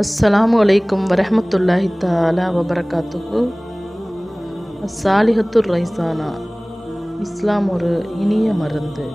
அஸ்ஸலாமு அலைக்கும் வரமத்துல்லாஹி தாலா வபரகாத்துஹு. சாலிஹத்துர் ரைசானா இஸ்லாம் ஒரு இனிய மருந்து.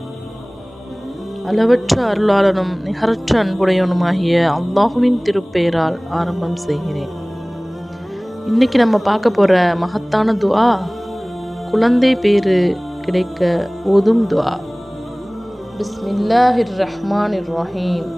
அளவற்ற அருளாளனும் நிகரற்ற அன்புடையவனுமாகிய அல்லாஹுவின் திருப்பெயரால் ஆரம்பம் செய்கிறேன். இன்னைக்கு நம்ம பார்க்க போகிற மகத்தான துவா குழந்தை பேரு கிடைக்க ஓதும் துவா பிஸ்மில்லாஹிர் ரஹ்மான் ரஹீம்.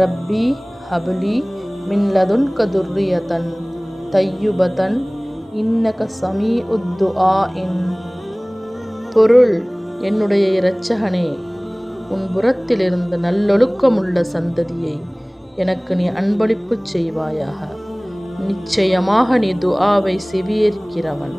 ரப்பி ஹபலி மின் லதுன்க துர்ரியதன் தையுபதன் இன்னக சமீ உத்துஆ இன் பொருள் என்னுடைய இரட்சகனே உன் புறத்திலிருந்து நல்லொழுக்கமுள்ள சந்ததியை எனக்கு நீ அன்பளிப்புச் செய்வாயாக. நிச்சயமாக நீ துஆவை செவியேற்கிறவன்.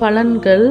பலன்கள்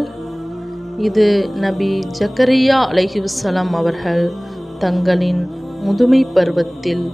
இது நபி ஜக்கரியா அலைஹிவசலாம் அவர்கள் தங்களின் முதுமை பருவத்தில்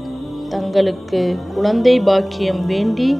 தங்களுக்கு குழந்தை பாக்கியம் வேண்டி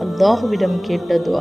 அல்லாஹுவிடம் கேட்டது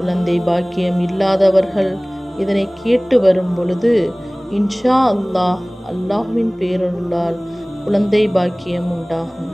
குழந்தை பாக்கியம் இல்லாதவர்கள் இதனை கேட்டு வரும் பொழுது இன்ஷா அல்லாஹ் அல்லாஹுவின் பேரருளால் குழந்தை பாக்கியம் உண்டாகும்.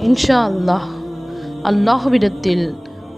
இன்ஷா அல்லாஹ் அல்லாஹுவிடத்தில்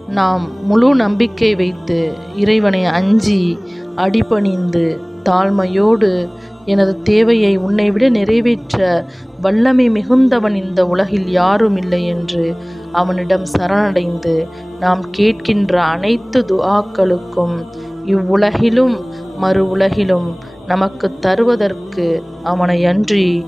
நாம் முழு நம்பிக்கை வைத்து இறைவனை அஞ்சி அடிபணிந்து தாழ்மையோடு எனது தேவையை உன்னை விட நிறைவேற்ற வல்லமை மிகுந்தவன் இந்த உலகில் யாரும் இல்லை என்று அவனிடம் சரணடைந்து நாம் கேட்கின்ற அனைத்து துஆக்களுக்கும் இவ்வுலகிலும் மறு உலகிலும் நமக்கு தருவதற்கு அவனை அன்றி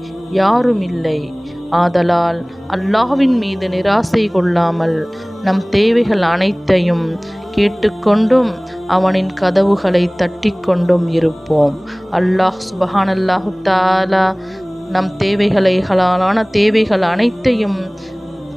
யாரும் இல்லை. ஆதலால் அல்லாஹ்வின் மீது நிராசை கொள்ளாமல் நம் தேவைகள் அனைத்தையும் கேட்டுக்கொண்டும் அவனின் கதவுகளை தட்டிக்கொண்டும் இருப்போம். அல்லாஹ் சுபஹான் அல்லாஹு தாலா நம் தேவைகளை ஹலாலான தேவைகள் அனைத்தையும்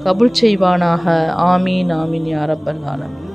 கபுல் செய்வானாக. ஆமீன் ஆமீன் யாரப்பல் ஆலமீன்.